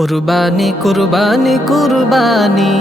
কুরবানি কুরবানি কুরবানি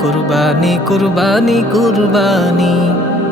কুরবানি কুরবানি কুরবানি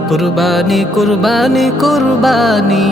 কুরবানি কুরবানি কুরবানি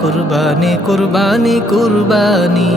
কুরবানি কুরবানি কুরবানি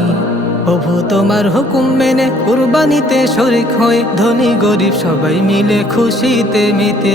প্রভু তোমার হুকুম মেনে কুরবানিতে শরিক হয়ে ধনী গরিব সবাই মিলে খুশিতে মেতে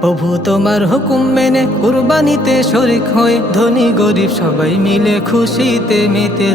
প্রভু তোমার হুকুম মেনে কুরবানিতে শরিক হয়ে ধনী গরিব সবাই মিলে খুশিতে মেতে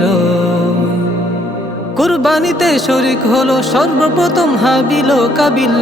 কুরবানিতে শরিক হলো সর্বপ্রথম হাবিল কাবিল।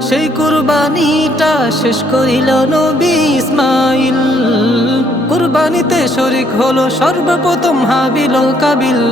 সেই কুরবানিটা শেষ করিল নবী ইসমাইল। কুরবানিতে শরিক হলো সর্বপ্রথম হাবিল কাবিল।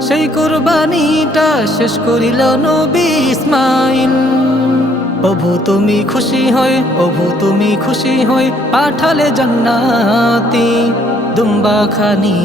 সেই কুরবানিটা শেষ করিল নবী ইসমাইল। প্রভু তুমি খুশি হয়ে, প্রভু তুমি খুশি হয়ে পাঠালে জান্নাতি। দুম্বা খানি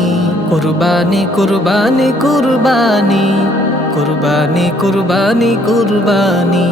কুরবানি কুরবানি কুরবানি কুরবানি কুরবানি কুরবানি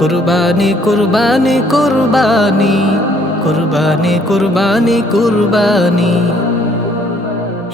কুরবানি কুরবানি কুরবানি কুরবানি কুরবানি কুরবানি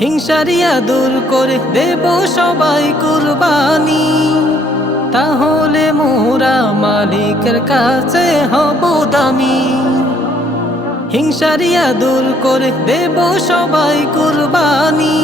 হিংসারিয়া দূর করে দেব সবাই কুরবানি তাহলে মোরা মালিকের কাছে হব দামি হিংসারিয়া দূর করে দেব সবাই কুরবানি।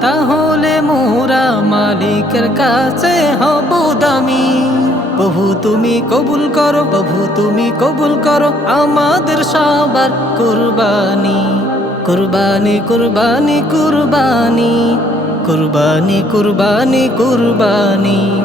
তাহলে মোরা মালিকের কাছে হব দামি। প্রভু তুমি কবুল করো, প্রভু তুমি কবুল করো, আমাদের সবার কুরবানি। কুরবানি কুরবানি কুরবানি। কুরবানি কুরবানি কুরবানি।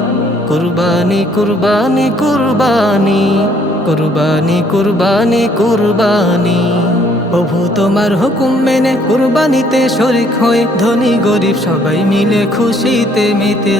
কুরবানি কুরবানি কুরবানি। কুরবানি কুরবানি কুরবানি। প্রভু তোমার হুকুম মেনে কুরবানিতে শরিক হয়ে ধনী, গরিব সবাই মিলে খুশিতে মেতে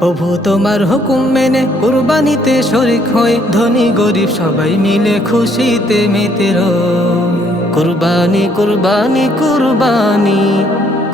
প্রভু তোমার হুকুম মেনে কুরবানিতে শরিক হয়ে ধনী, গরিব সবাই মিলে খুশিতে মেতে কুরবানি কুরবানি কুরবানি।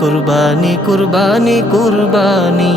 কুরবানি কুরবানি কুরবানি।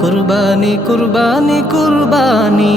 কুরবানি কুরবানি কুরবানি।